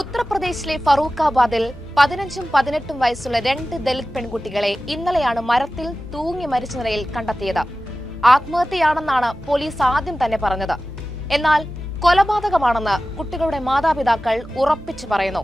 ഉത്തർപ്രദേശിലെ ഫറൂഖാബാദിൽ പതിനഞ്ചും പതിനെട്ടും വയസ്സുള്ള രണ്ട് ദലിത് പെൺകുട്ടികളെ ഇന്നലെയാണ് മരത്തിൽ തൂങ്ങി മരിച്ച നിലയിൽ കണ്ടെത്തിയത്. ആത്മഹത്യയാണെന്നാണ് പോലീസ് ആദ്യം തന്നെ പറഞ്ഞത്. എന്നാൽ കൊലപാതകമാണെന്ന് കുട്ടികളുടെ മാതാപിതാക്കൾ ഉറപ്പിച്ചു പറയുന്നു.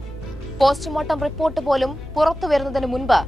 പോസ്റ്റ്മോർട്ടം റിപ്പോർട്ട് പോലും പുറത്തു വരുന്നതിന് മുൻപ്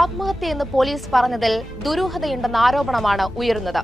ആത്മഹത്യയെന്ന് പോലീസ് പറഞ്ഞതിൽ ദുരൂഹതയുണ്ടെന്ന ആരോപണമാണ് ഉയരുന്നത്.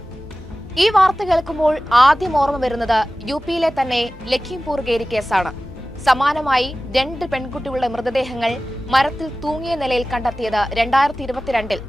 ഈ വാർത്ത കേൾക്കുമ്പോൾ ആദ്യം ഓർമ്മ വരുന്നത് യു പിയിലെ തന്നെ ലഖിംപൂർ ഗേരി കേസാണ്. സമാനമായി രണ്ട് പെൺകുട്ടികളുടെ മൃതദേഹങ്ങൾ മരത്തിൽ തൂങ്ങിയ നിലയിൽ കണ്ടെത്തിയത് രണ്ടായിരത്തി ഇരുപത്തിരണ്ടിൽ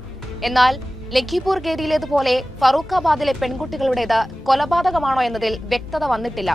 എന്നാൽ ലഖിപൂർ ഗേരിയിലേതുപോലെ ഫറൂഖാബാദിലെ പെൺകുട്ടികളുടേത് കൊലപാതകമാണോ എന്നതിൽ വ്യക്തത വന്നിട്ടില്ല.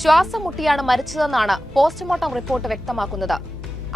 ശ്വാസം മുട്ടിയാണ് മരിച്ചതെന്നാണ് പോസ്റ്റ്മോർട്ടം റിപ്പോർട്ട് വ്യക്തമാക്കുന്നത്.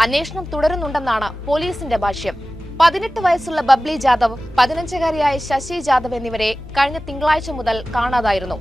അന്വേഷണം തുടരുന്നുണ്ടെന്നാണ് പോലീസിന്റെ ഭാഷ്യം. പതിനെട്ട് വയസ്സുള്ള ബബ്ലി ജാദവ് പതിനഞ്ചുകാരിയായ ശശി ജാദവ് എന്നിവരെ കഴിഞ്ഞ തിങ്കളാഴ്ച മുതൽ കാണാതായിരുന്നു.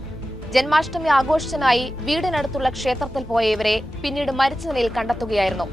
ജന്മാഷ്ടമി ആഘോഷത്തിനായി വീടിനടുത്തുള്ള ക്ഷേത്രത്തിൽ പോയ ഇവരെ പിന്നീട് മരിച്ച നിലയിൽ കണ്ടെത്തുകയായിരുന്നു.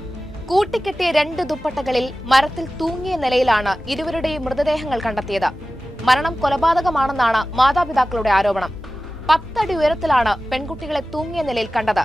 കൂട്ടിക്കെട്ടിയ രണ്ട് ദുപ്പട്ടകളിൽ മരത്തിൽ തൂങ്ങിയ നിലയിലാണ് ഇരുവരുടെയും മൃതദേഹങ്ങൾ കണ്ടെത്തിയത്. മരണം കൊലപാതകമാണെന്നാണ് മാതാപിതാക്കളുടെ ആരോപണം. പത്തടി ഉയരത്തിലാണ് പെൺകുട്ടികളെ തൂങ്ങിയ നിലയിൽ കണ്ടത്.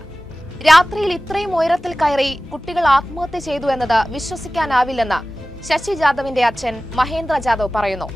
രാത്രിയിൽ ഇത്രയും ഉയരത്തിൽ കയറി കുട്ടികൾ ആത്മഹത്യ ചെയ്തു എന്നത് വിശ്വസിക്കാനാവില്ലെന്ന് ശശി ജാദവിന്റെ അച്ഛൻ മഹേന്ദ്ര ജാദവ് പറയുന്നു.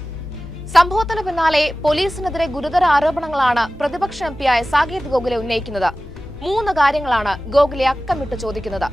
സംഭവത്തിന് പിന്നാലെ പോലീസിനെതിരെ ഗുരുതര ആരോപണങ്ങളാണ് പ്രതിപക്ഷ എം പിയായ സാകേത് ഗോഖലെ ഉന്നയിക്കുന്നത്. മൂന്ന് കാര്യങ്ങളാണ് ഗോഖലെ അക്കമിട്ട് ചോദിക്കുന്നത്.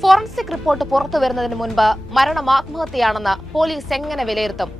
ഫോറൻസിക് റിപ്പോർട്ട് പുറത്തു വരുന്നതിന് മുൻപ് മരണം ആത്മഹത്യയാണെന്ന് പോലീസ് എങ്ങനെ വിലയിരുത്തും?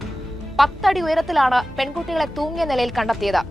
പത്തടി ഉയരത്തിലാണ് പെൺകുട്ടികളെ തൂങ്ങിയ നിലയിൽ കണ്ടെത്തിയത്.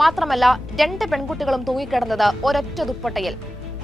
മാത്രമല്ല രണ്ട് പെൺകുട്ടികളും തൂങ്ങിക്കിടന്നത് ഒരൊറ്റ ദുപ്പട്ടയിൽ.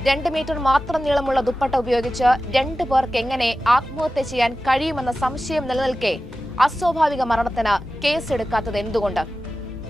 രണ്ട് മീറ്റർ മാത്രം നീളമുള്ള ദുപ്പട്ട ഉപയോഗിച്ച് രണ്ടു പേർക്ക് എങ്ങനെ ആത്മഹത്യ ചെയ്യാൻ കഴിയുമെന്ന സംശയം നിലനിൽക്കെ അസ്വാഭാവിക മരണത്തിന് കേസെടുക്കാത്തത് എന്തുകൊണ്ട്?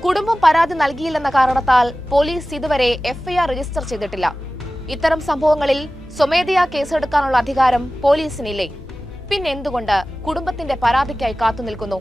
കുടുംബം പരാതി നൽകിയില്ലെന്ന കാരണത്താൽ പോലീസ് ഇതുവരെ എഫ്ഐആർ രജിസ്റ്റർ ചെയ്തിട്ടില്ല. ഇത്തരം സംഭവങ്ങളിൽ സ്വമേധയാ കേസെടുക്കാനുള്ള അധികാരം പോലീസിനില്ലേ? പിന്നെന്തുകൊണ്ട് കുടുംബത്തിന്റെ പരാതിക്കായി കാത്തുനിൽക്കുന്നു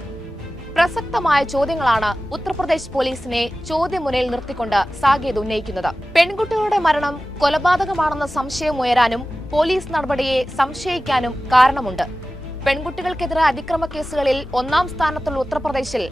പ്രസക്തമായ ചോദ്യങ്ങളാണ് ഉത്തർപ്രദേശ് പോലീസിനെ ചോദ്യമുനയിൽ നിർത്തിക്കൊണ്ട് സാകേത് ഉന്നയിക്കുന്നത്. പെൺകുട്ടികളുടെ മരണം കൊലപാതകമാണെന്ന സംശയം ഉയരാനും പോലീസ് നടപടിയെ സംശയിക്കാനും കാരണമുണ്ട്. പെൺകുട്ടികൾക്കെതിരെ അതിക്രമ കേസുകളിൽ ഒന്നാം സ്ഥാനത്തുള്ള ഉത്തർപ്രദേശിൽ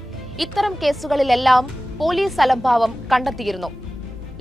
ഇത്തരം കേസുകളിലെല്ലാം പോലീസ് അലംഭാവം കണ്ടെത്തിയിരുന്നു.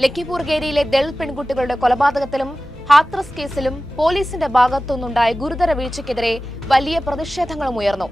ലഖിപൂർ ഗേരിയിലെ ദളിത് പെൺകുട്ടികളുടെ കൊലപാതകത്തിലും ഹാത്രസ് കേസിലും പോലീസിന്റെ ഭാഗത്തുനിന്നുണ്ടായ ഗുരുതര വീഴ്ചയ്ക്കെതിരെ വലിയ പ്രതിഷേധങ്ങളും ഉയർന്നു.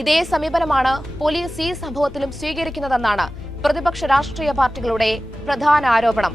ഇതേ സമീപനമാണ് പോലീസ് ഈ സംഭവത്തിലും സ്വീകരിക്കുന്നതെന്നാണ് പ്രതിപക്ഷ രാഷ്ട്രീയ പാർട്ടികളുടെ പ്രധാന ആരോപണം.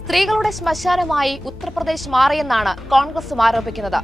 സ്ത്രീകളുടെ ശ്മശാനമായി ഉത്തർപ്രദേശ് മാറിയെന്നാണ് കോൺഗ്രസും ആരോപിക്കുന്നത്.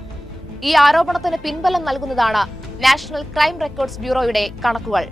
ഈ ആരോപണത്തിന് പിൻബലം നൽകുന്നതാണ് നാഷണൽ ക്രൈം റെക്കോർഡ്സ് ബ്യൂറോയുടെ കണക്കുകൾ.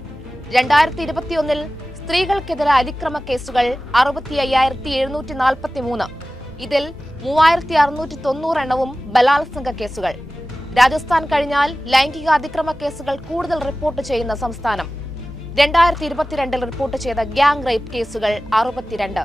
രണ്ടായിരത്തി ഇരുപത്തിയൊന്നിൽ സ്ത്രീകൾക്കെതിരെ അതിക്രമ കേസുകൾ അറുപത്തി അയ്യായിരത്തി എഴുന്നൂറ്റി നാൽപ്പത്തി മൂന്ന് ഇതിൽ മൂവായിരത്തി അറുന്നൂറ്റി തൊണ്ണൂറ് എണ്ണവും ബലാത്സംഗ കേസുകൾ. രാജസ്ഥാൻ കഴിഞ്ഞാൽ ലൈംഗിക അതിക്രമ കേസുകൾ കൂടുതൽ റിപ്പോർട്ട് ചെയ്യുന്ന സംസ്ഥാനം. രണ്ടായിരത്തി ഇരുപത്തിരണ്ടിൽ റിപ്പോർട്ട് ചെയ്ത ഗ്യാങ് റേപ്പ് കേസുകൾ അറുപത്തിരണ്ട്.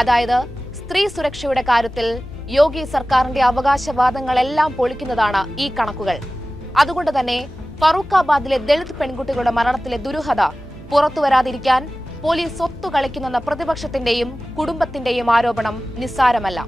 അതായത് സ്ത്രീ സുരക്ഷയുടെ കാര്യത്തിൽ യോഗി സർക്കാരിന്റെ അവകാശവാദങ്ങളെല്ലാം പൊളിക്കുന്നതാണ് ഈ കണക്കുകൾ. അതുകൊണ്ട് തന്നെ ഫറൂഖാബാദിലെ ദളിത് പെൺകുട്ടികളുടെ മരണത്തിലെ ദുരൂഹത പുറത്തുവരാതിരിക്കാൻ പോലീസ് ഒത്തുകളിക്കുന്നെന്ന പ്രതിപക്ഷത്തിന്റെയും കുടുംബത്തിന്റെയും ആരോപണം നിസ്സാരമല്ല.